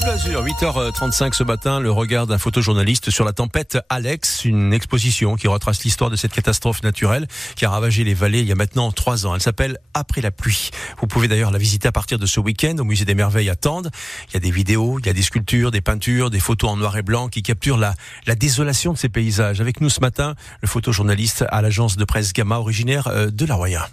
France Bleu 8h35 ce matin, le regard d'un photojournaliste sur la tempête Alex, une exposition qui retrace l'histoire de cette catastrophe naturelle qui a ravagé les vallées il y a maintenant trois ans. Elle s'appelle Après la pluie. Vous pouvez d'ailleurs la visiter à partir de ce week-end au musée des merveilles à Tende. Il y a des vidéos, il y a des sculptures, des peintures, des photos en noir et blanc qui capturent la, la désolation de ces paysages. Avec nous ce matin, le photojournaliste à l'agence de presse Gamma, originaire euh, de La Roya.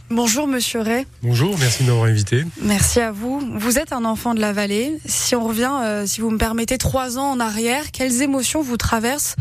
Bonjour Monsieur Ray. Bonjour, merci de m'avoir invité. Merci à vous. Vous êtes un enfant de la vallée. Si on revient euh, si vous me permettez, trois ans en arrière. Quelles émotions vous traversent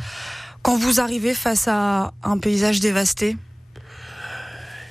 quand vous arrivez face à un paysage dévasté?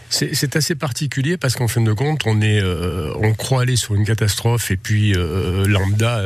C'est assez particulier parce qu'en fin de compte, on est, euh, on croit aller sur une catastrophe et puis euh, lambda,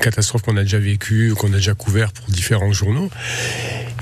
catastrophe qu'on a déjà vécue, qu'on a déjà couvert pour différents journaux.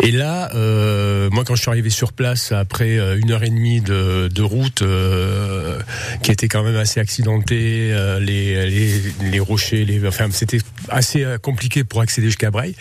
Et là, euh, moi, quand je suis arrivé sur place après euh, une heure et demie de, route, euh, qui était quand même assez accidentée, les, rochers, les, enfin, c'était assez compliqué pour accéder jusqu'à Breil.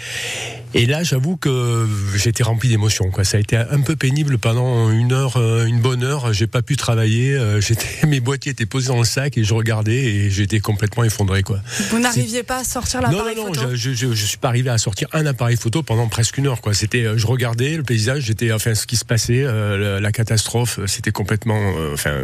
Et là, j'avoue que j'étais rempli d'émotions. Ça a été un peu pénible pendant une heure, une bonne heure. J'ai pas pu travailler. J'étais, mes boîtiers étaient posés dans le sac et je regardais et j'étais complètement effondré. Quoi. Vous n'arriviez pas à sortir l'appareil photo Non, non. Je, je, je, suis pas arrivé à sortir un appareil photo pendant presque une heure. Quoi, c'était euh, je regardais le paysage, j'étais, enfin, ce qui se passait, euh, la, catastrophe, c'était complètement, euh, enfin,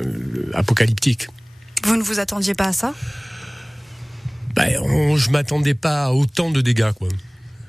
apocalyptique. Vous ne vous attendiez pas à ça? Ben, Je m'attendais pas à autant de dégâts, quoi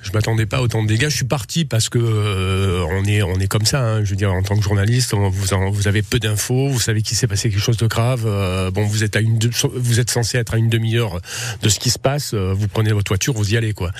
je m'attendais pas à autant de dégâts. Je suis parti parce que euh, on est on est comme ça. Hein. Je veux dire, en tant que journaliste, vous vous avez peu d'infos. Vous savez qu'il s'est passé quelque chose de grave. Euh, bon, vous êtes à une vous êtes censé être à une demi-heure de ce qui se passe. Euh, vous prenez votre voiture, vous y allez quoi.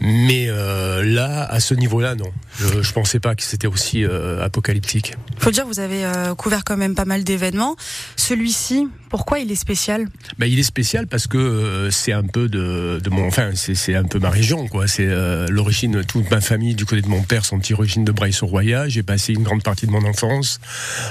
Mais là, à ce niveau-là, non. Je, je pensais pas que c'était aussi apocalyptique. Faut dire, vous avez couvert quand même pas mal d'événements. Celui-ci, pourquoi il est spécial? Ben, il est spécial parce que c'est un peu de, de mon, enfin, c'est un peu ma région quoi. C'est euh, l'origine, toute ma famille du côté de mon père sont origine de Braille-sur-Roya. J'ai passé une grande partie de mon enfance.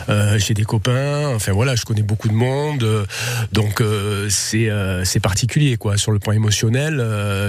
Euh, j'ai des copains. Enfin voilà, je connais beaucoup de monde. donc euh, c'est c'est particulier quoi. Sur le plan émotionnel,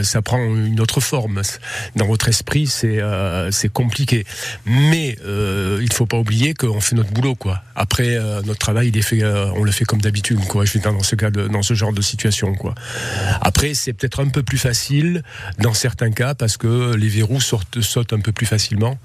ça prend une autre forme. Dans votre esprit, c'est c'est compliqué. Mais il faut pas oublier qu'on fait notre boulot quoi. Après notre travail, il est fait, on le fait comme d'habitude quoi. Je suis dans ce cas dans ce genre de situation quoi. Après, c'est peut-être un peu plus facile dans certains cas parce que les verrous sortent, sautent un peu plus facilement,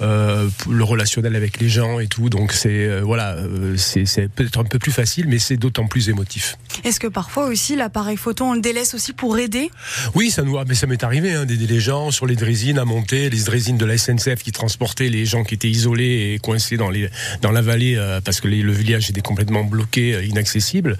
euh, le relationnel avec les gens et tout. Donc c'est euh, voilà, euh, c'est peut-être un peu plus facile, mais c'est d'autant plus émotif. Est-ce que parfois aussi l'appareil photo on le délaisse aussi pour aider? Oui, ça nous, mais ça m'est arrivé hein, d'aider les gens sur les drésines à monter, les drésines de la SNCF qui transportaient les gens qui étaient isolés et coincés dans les dans la vallée parce que le village était complètement bloqué, inaccessible.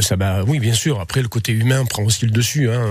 ça bah oui, bien sûr. Après le côté humain prend aussi le dessus. Hein.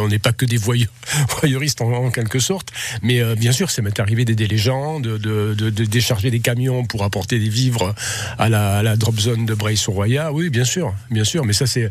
on n'est pas que des voyeuristes en, en quelque sorte. Mais euh, bien sûr, ça m'est arrivé d'aider les gens, de, décharger des camions pour apporter des vivres à la, drop zone de Bray-sur-Roya. Oui, bien sûr, bien sûr. Mais ça, c'est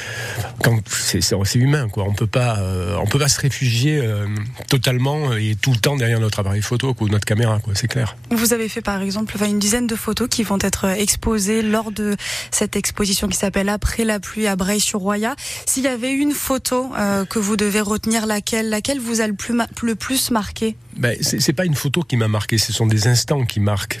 quand c'est humain, quoi. On peut pas, euh, on peut pas se réfugier euh, totalement et tout le temps derrière notre appareil photo ou notre caméra, quoi. C'est clair. Vous avez fait par exemple une dizaine de photos qui vont être exposées lors de cette exposition qui s'appelle Après la pluie à Bray-sur-Roya. S'il y avait une photo que vous devez retenir, laquelle, laquelle vous a le plus, le plus marqué? Ben, C'est pas une photo qui m'a marqué, ce sont des instants qui marquent.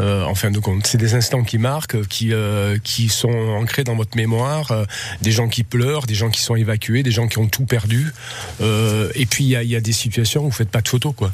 Euh, en fin de compte. C'est des instants qui marquent, qui, euh, qui sont ancrés dans votre mémoire, euh, des gens qui pleurent, des gens qui sont évacués, des gens qui ont tout perdu. Euh, et puis il y, y a, des situations où vous faites pas de photos, quoi.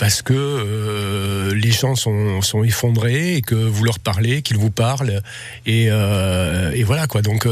Parce que les gens sont, sont, effondrés et que vous leur parlez, qu'ils vous parlent. Et, et voilà, quoi. Donc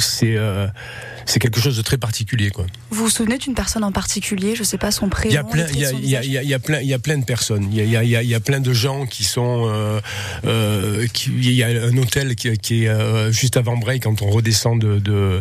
c'est c'est quelque chose de très particulier. Quoi. Vous vous souvenez d'une personne en particulier? Je ne sais pas son prénom. Il y a plein, il y a, il y a, il y a plein, il y a plein de personnes. Il y a, il y a, il y a plein de gens qui sont. Euh, euh, qui, il y a un hôtel qui, qui est euh, juste avant Bray quand on redescend de de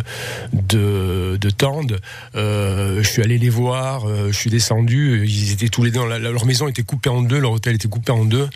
de, de Tende. Euh, je suis allé les voir. Euh, je suis descendu. Ils étaient tous les deux. Leur maison était coupée en deux. Leur hôtel était coupé en deux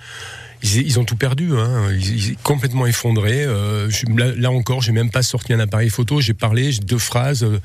ils, ont tout perdu, hein. ils, sont complètement effondrés. Euh, là, là, encore, j'ai même pas sorti un appareil photo, j'ai parlé, j'ai deux phrases. Euh,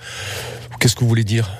qu'est-ce que vous voulez dire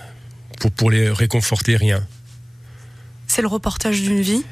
pour, pour les réconforter Rien? C'est le reportage d'une vie?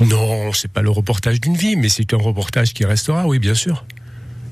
Non, c'est pas le reportage d'une vie, mais c'est un reportage qui restera, oui, bien sûr.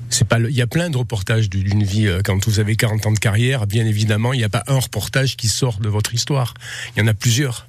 C'est pas il y a plein de reportages d'une vie euh, quand vous avez 40 ans de carrière bien évidemment il n'y a pas un reportage qui sort de votre histoire il y en a plusieurs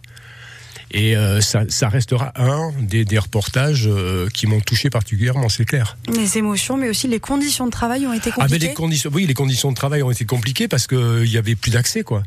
Et euh, ça, ça, restera un des, des reportages euh, qui m'ont touché particulièrement, c'est clair. Les émotions, mais aussi les conditions de travail ont été compliquées. Ah, les conditions, oui, les conditions de travail ont été compliquées parce qu'il n'y avait plus d'accès, quoi.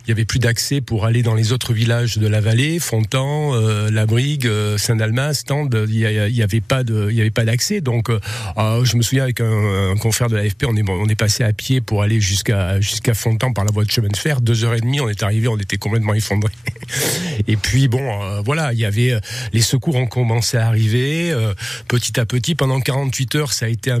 Il n'y avait plus d'accès pour aller dans les autres villages de la vallée, Fontan, euh, La Brigue, Saint-Dalmas, Stande. Il n'y avait pas de, il y avait pas d'accès. Donc, je me souviens avec un, confrère de l'AFP, on est, on est passé à pied pour aller jusqu'à jusqu'à Fontan par la voie de chemin de fer. Deux heures et demie, on est arrivé, on était complètement effondré. Et puis bon, euh, voilà, il y avait euh, les secours ont commencé à arriver euh, petit à petit. Pendant 48 heures, ça a été un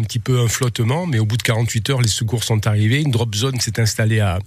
petit peu un flottement, mais au bout de 48 heures, les secours sont arrivés. Une drop zone s'est installée à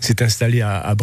s'est installée à, à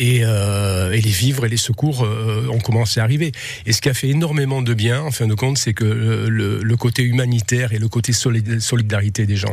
euh, et, les vivres et les secours ont commencé à arriver. Et ce qui a fait énormément de bien, en fin de compte, c'est que le, le, côté humanitaire et le côté solidarité des gens.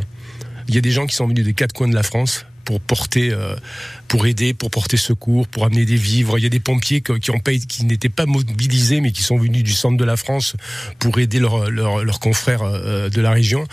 Il y a des gens qui sont venus des quatre coins de la France pour porter, euh, pour aider, pour porter secours, pour amener des vivres. Il y a des pompiers qui, ont qui n'étaient pas mobilisés, mais qui sont venus du centre de la France pour aider leurs confrères euh, de la région.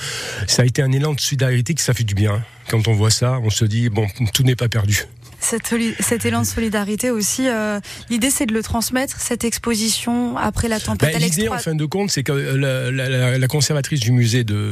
Ça a été un élan de solidarité qui ça fait du bien. Quand on voit ça, on se dit bon, tout n'est pas perdu. Cet élan de solidarité aussi, euh, l'idée c'est de le transmettre, cette exposition après la tempête. Ben, l'idée en fin de compte, c'est que la, la, conservatrice du musée de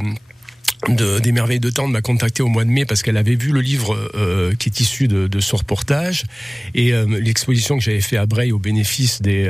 de, des merveilles de Tendre m'a contacté au mois de mai parce qu'elle avait vu le livre euh, qui est issu de, de ce reportage. Et euh, l'exposition que j'avais fait à Breil au bénéfice des